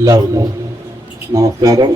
എല്ലാവർക്കും നമസ്കാരം.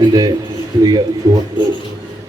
എന്റെ പ്രിയ സുഹൃത്ത്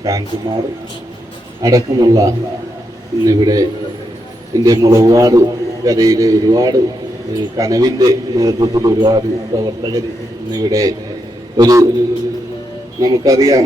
ശാൻകുമാർ അടക്കമുള്ള ഇന്നിവിടെ എന്റെ മുളവാട് കരയിലെ ഒരുപാട് കനവിന്റെ നേതൃത്വത്തിൽ ഒരുപാട് പ്രവർത്തകർ ഇന്നിവിടെ ഒരു നമുക്കറിയാം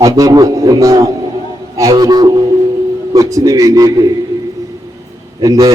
അതർ എന്ന ആ ഒരു കൊച്ചിന് വേണ്ടിയിട്ട് എന്റെ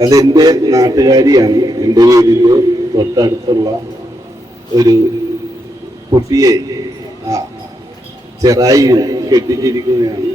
അതെന്റെ നാട്ടുകാരിയാണ് എന്റെ വീടിന്റെ തൊട്ടടുത്തുള്ള ഒരു കുട്ടിയെ ആ ചെറായി കെട്ടിച്ചിരിക്കുകയാണ്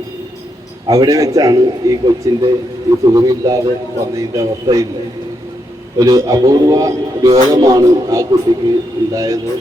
അവിടെ വെച്ചാണ് ഈ കൊച്ചിന്റെ ഈ സുഖമില്ലാതെ വന്നതിന്റെ അവസ്ഥയിൽ ഒരു അപൂർവ രോഗമാണ് ആ കുട്ടിക്ക് ഉണ്ടായത്.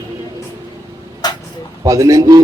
പതിനഞ്ച്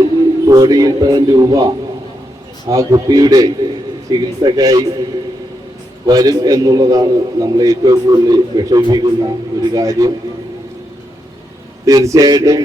കോടിയിൽ രൂപ ആ കുട്ടിയുടെ ചികിത്സക്കായി വരും എന്നുള്ളതാണ് നമ്മൾ ഏറ്റവും കൂടുതൽ വിഷമിപ്പിക്കുന്ന ഒരു കാര്യം. തീർച്ചയായിട്ടും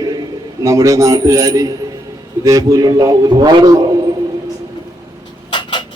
നമ്മുടെ നാട്ടുകാർ ഇതേപോലുള്ള ഒരുപാട്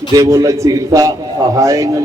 ഇതേപോലുള്ള ചികിത്സാ സഹായങ്ങൾ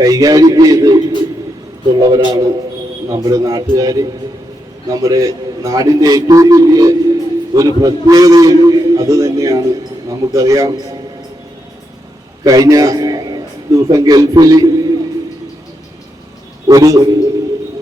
കൈകാര്യം ചെയ്തിട്ടുള്ളവരാണ് നമ്മുടെ നാട്ടുകാർ നമ്മുടെ നാടിന്റെ ഏറ്റവും വലിയ ഒരു പ്രത്യേകതയും അത് തന്നെയാണ്. നമുക്കറിയാം കഴിഞ്ഞ ദിവസം ഗൾഫിൽ ഒരു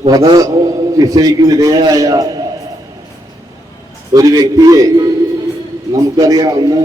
വധ ശിക്ഷയ്ക്ക് വിധേയനായ ഒരു വ്യക്തിയെ നമുക്കറിയാം അന്ന്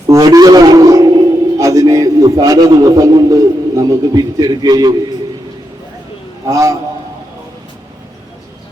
കോടികളാണ് അതിനെ നിസാര ദിവസം കൊണ്ട് നമുക്ക് പിരിച്ചെടുക്കുകയും ആ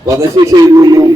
വധശിക്ഷയിൽ നിന്നും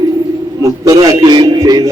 മുക്തരാക്കുകയും ചെയ്ത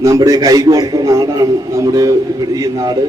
നമ്മുടെ കൈകോർത്ത നാടാണ് നമ്മുടെ ഈ നാട്.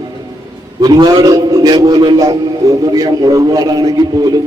ഒരുപാട് ഇതേപോലെയുള്ള നമുക്കറിയാം മുളകുപാടാണെങ്കിൽ പോലും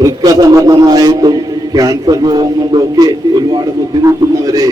വൃക്ക സംബന്ധമായിട്ടും ക്യാൻസർ രോഗം കൊണ്ടും ഒക്കെ ഒരുപാട് ബുദ്ധിമുട്ടുന്നവരെ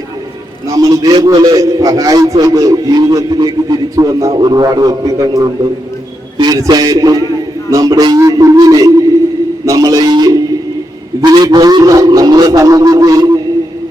നമ്മൾ ഇതേപോലെ സഹായിച്ചത് ജീവിതത്തിലേക്ക് തിരിച്ചു വന്ന ഒരുപാട് വ്യക്തിത്വങ്ങളുണ്ട്. തീർച്ചയായിട്ടും നമ്മുടെ ഈ കുഞ്ഞിനെ നമ്മളെ ഈ ഇതിലെ പോകുന്ന നമ്മളെ സംബന്ധിച്ച്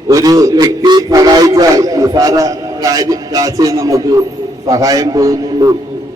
ഒരു വ്യക്തി സഹായിച്ചാൽ നിസാര കാര്യം കാശേ നമുക്ക് സഹായം പോകുന്നുള്ളൂ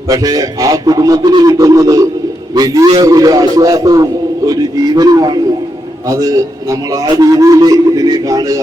പക്ഷെ ആ കുടുംബത്തിന് കിട്ടുന്നത് വലിയ ഒരു ആശ്വാസവും ഒരു ജീവനുമാണ്. അത് നമ്മൾ ആ രീതിയിൽ ഇതിനെ കാണുക.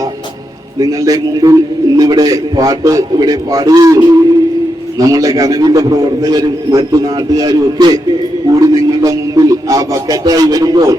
നിങ്ങളുടെ മുമ്പിൽ ഇന്നിവിടെ പാട്ട് ഇവിടെ പാടുകയും നമ്മളുടെ കനവിന്റെ പ്രവർത്തകരും മറ്റു നാട്ടുകാരും ഒക്കെ കൂടി നിങ്ങളുടെ മുമ്പിൽ ആ ബക്കറ്റായി വരുമ്പോൾ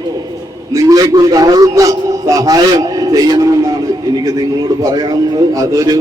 നിങ്ങളെ കൊണ്ടാവുന്ന സഹായം ചെയ്യണമെന്നാണ് എനിക്ക് നിങ്ങളോട് പറയാനുള്ളത്. അതൊരു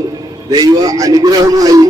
ദൈവ അനുഗ്രഹമായി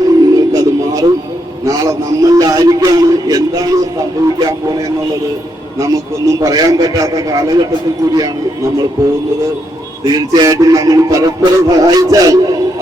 മാറും നാളെ നമ്മളിലായിരിക്കാണ് എന്താണ് സംഭവിക്കാൻ പോണെന്നുള്ളത് നമുക്കൊന്നും പറയാൻ പറ്റാത്ത കാലഘട്ടത്തിൽ കൂടിയാണ് നമ്മൾ പോകുന്നത്. തീർച്ചയായിട്ടും നമ്മൾ പരസ്പരം സഹായിച്ചാൽ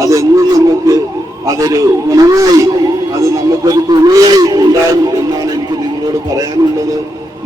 അതെന്നും നമുക്ക് അതൊരു ഗുണമായി അത് നമുക്കൊരു തുണയായി ഉണ്ടാകും എന്നാണ് എനിക്ക് നിങ്ങളോട് പറയാനുള്ളത്.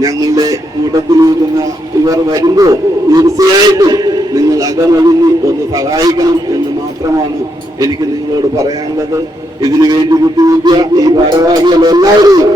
ഞങ്ങളുടെ കൂട്ടത്തിൽ നിൽക്കുന്ന ഇവർ വരുമ്പോൾ തീർച്ചയായിട്ടും നിങ്ങൾ അകമൊഴിഞ്ഞ് ഒന്ന് സഹായിക്കണം എന്ന് മാത്രമാണ് എനിക്ക് നിങ്ങളോട് പറയാനുള്ളത്. ഇതിനു വേണ്ടി ബുദ്ധിമുട്ടിയ ഈ ഭാരവാഹികൾ എല്ലാവരെയും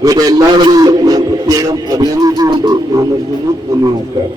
ഇവരെല്ലാവരെയും ഞാൻ പ്രത്യേകം അഭിനന്ദിച്ചുകൊണ്ട് ഞാൻ നിർത്തുന്നു. നന്ദി നമസ്കാരം.